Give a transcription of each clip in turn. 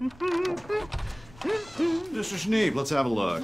Mr. Schneeb, let's have a look.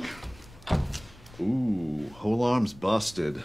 Ooh, whole arm's busted.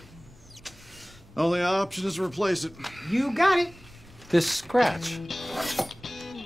Only option is to replace it. You got it. This scratch.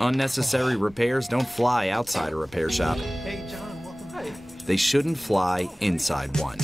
Unnecessary repairs don't fly outside a repair shop. Hey, John, welcome. Hi. They shouldn't fly inside one.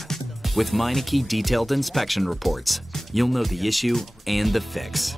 With Meineke detailed inspection reports, you'll know the issue and the fix.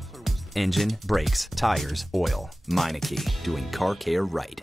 Engine, brakes, tires, oil. Meineke, doing car care right.